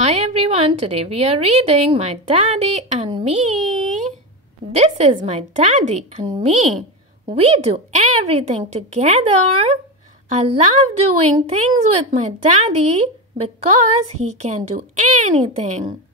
Hi everyone, today we are reading My Daddy and Me. This is my daddy and me. We do everything together. I love doing things with my daddy because he can do anything.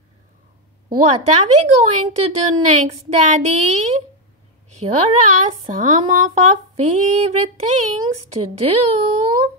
What are we going to do next, daddy? Here are some of our favorite things to do.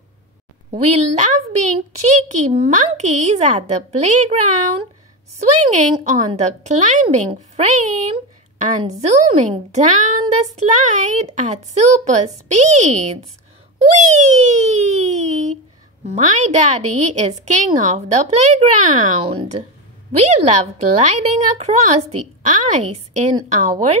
We love being cheeky monkeys at the playground, swinging on the climbing frame and zooming down the slide at super speeds. Whee! My daddy is king of the playground. We love gliding across the ice in our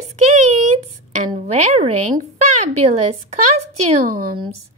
skates and wearing fabulous costumes.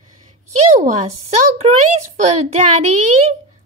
You are so graceful, Daddy.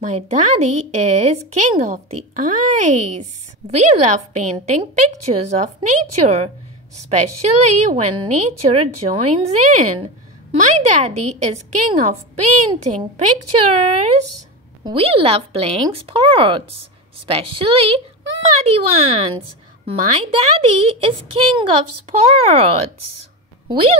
My daddy is king of the ice. We love painting pictures of nature, especially when nature joins in. My daddy is king of painting pictures. We love playing sports, especially muddy ones. My daddy is king of sports. We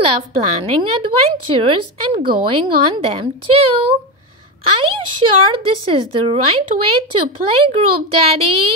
love planning adventures and going on them too. Are you sure this is the right way to play group, Daddy?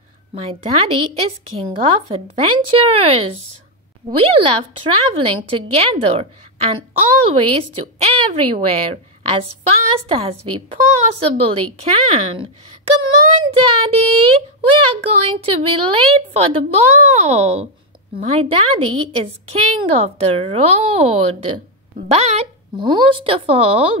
My daddy is king of adventures. We love traveling together and always to everywhere as fast as we possibly can. Come on, Daddy. We are going to be late for the ball. My daddy is king of the road. But most of all,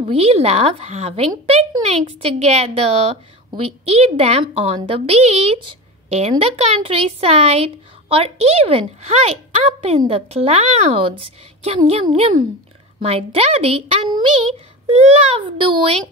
we love having picnics together. We eat them on the beach, in the countryside, or even high up in the clouds. Yum, yum, yum. My daddy and me love doing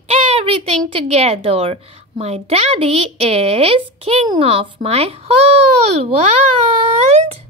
everything together. My daddy is king of my whole world.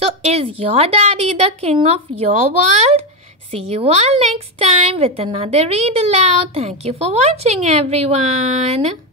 So, is your daddy the king of your world? See you all next time with another read aloud. Thank you for watching, everyone.